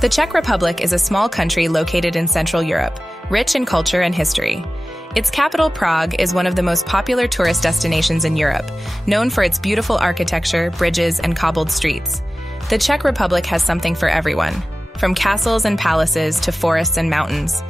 The Czech Republic is a small country located in Central Europe, rich in culture and history. Its capital, Prague, is one of the most popular tourist destinations in Europe, known for its beautiful architecture, bridges, and cobbled streets. The Czech Republic has something for everyone, from castles and palaces to forests and mountains.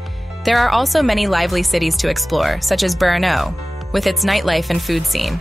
There are also many lively cities to explore, such as Brno, with its nightlife and food scene.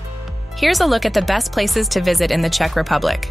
Here's a look at the best places to visit in the Czech Republic.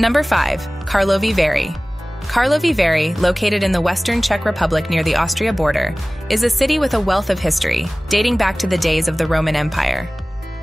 Number 5. Karlovy Vary. Karlovy Vary, located in the western Czech Republic near the Austria border, is a city with a wealth of history, dating back to the days of the Roman Empire.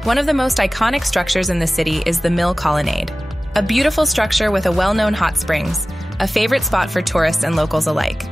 One of the most iconic structures in the city is the Mill Colonnade, a beautiful structure with a well known hot springs, a favorite spot for tourists and locals alike.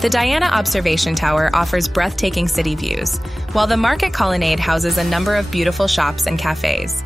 The Diana Observation Tower offers breathtaking city views, while the Market Colonnade houses a number of beautiful shops and cafes.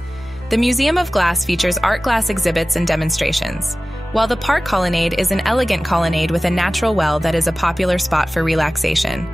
The Museum of Glass features art glass exhibits and demonstrations, while the Park Colonnade is an elegant colonnade with a natural well that is a popular spot for relaxation.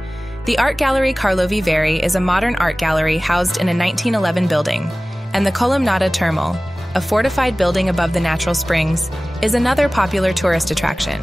The Art Gallery Karlovy Vary is a modern art gallery housed in a 1911 building, and the Kolumnata Termal, a fortified building above the natural springs, is another popular tourist attraction.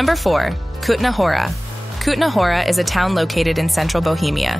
Number 4. Kutna Hora. Kutna Hora is a town located in central Bohemia.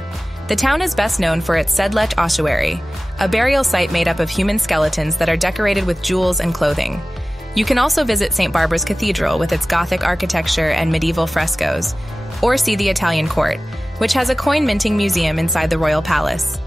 The town is best known for its Sedlec ossuary, a burial site made up of human skeletons that are decorated with jewels and clothing. You can also visit St. Barbara's Cathedral with its Gothic architecture and medieval frescoes, or see the Italian court, which has a coin minting museum inside the royal palace.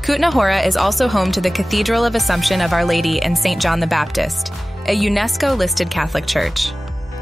Kutna Hora is also home to the Cathedral of Assumption of Our Lady and St. John the Baptist, a UNESCO listed Catholic church.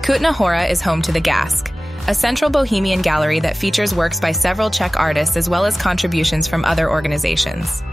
Kutna Hora is home to the Gask, a central Bohemian gallery that features works by several Czech artists as well as contributions from other organizations.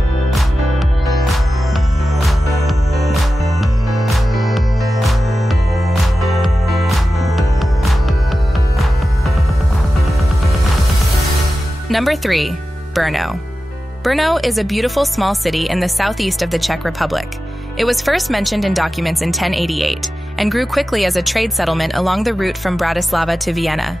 Number 3. Brno. Brno is a beautiful small city in the southeast of the Czech Republic. It was first mentioned in documents in 1088 and grew quickly as a trade settlement along the route from Bratislava to Vienna.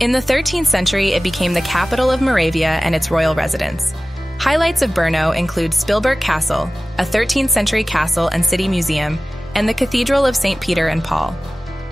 In the 13th century, it became the capital of Moravia and its royal residence. Highlights of Brno include Spilberk Castle, a 13th century castle and city museum, and the Cathedral of St. Peter and Paul.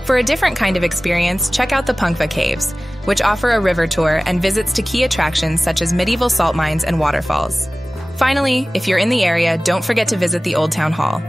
For a different kind of experience, check out the Punkva Caves, which offer a river tour and visits to key attractions such as medieval salt mines and waterfalls. Finally, if you're in the area, don't forget to visit the Old Town Hall.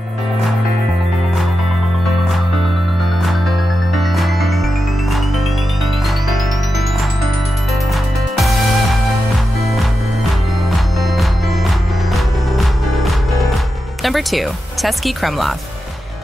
Number 2. Český Krumlov.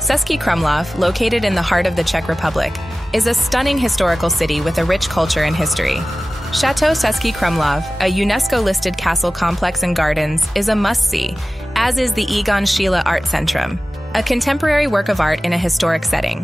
Český Krumlov, located in the heart of the Czech Republic, is a stunning historical city with a rich culture and history. Chateau Český Krumlov, a UNESCO listed castle complex and gardens, is a must see, as is the Egon Schiele Art Centrum, a contemporary work of art in a historic setting.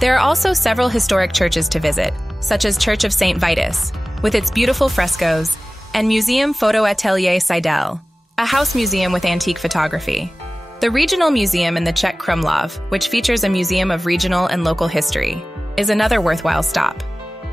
There are also several historic churches to visit, such as Church of St. Vitus, with its beautiful frescoes, and Museum Photo Atelier Seidel, a house museum with antique photography. The Regional Museum in the Czech Krumlov, which features a museum of regional and local history, is another worthwhile stop.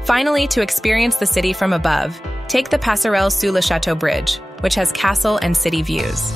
Finally, to experience the city from above, take the Passerelle sous le Chateau Bridge, which has castle and city views.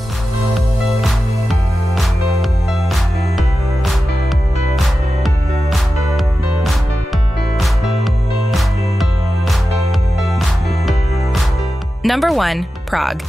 Number 1. Prague.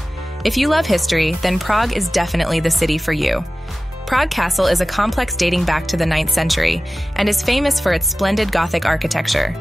If you love history, then Prague is definitely the city for you. Prague Castle is a complex dating back to the 9th century and is famous for its splendid Gothic architecture.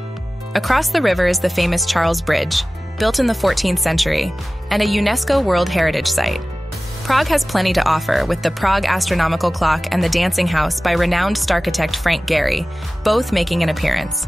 Across the river is the famous Charles Bridge, built in the 14th century, and a UNESCO World Heritage Site. Prague has plenty to offer with the Prague Astronomical Clock and the Dancing House by renowned architect Frank Gehry, both making an appearance.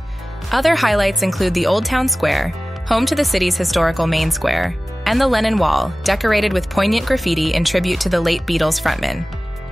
Other highlights include the Old Town Square, home to the city's historical main square, and the Lennon Wall, decorated with poignant graffiti in tribute to the late Beatles frontman.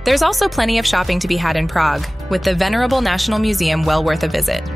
There's also plenty of shopping to be had in Prague, with the venerable National Museum well worth a visit.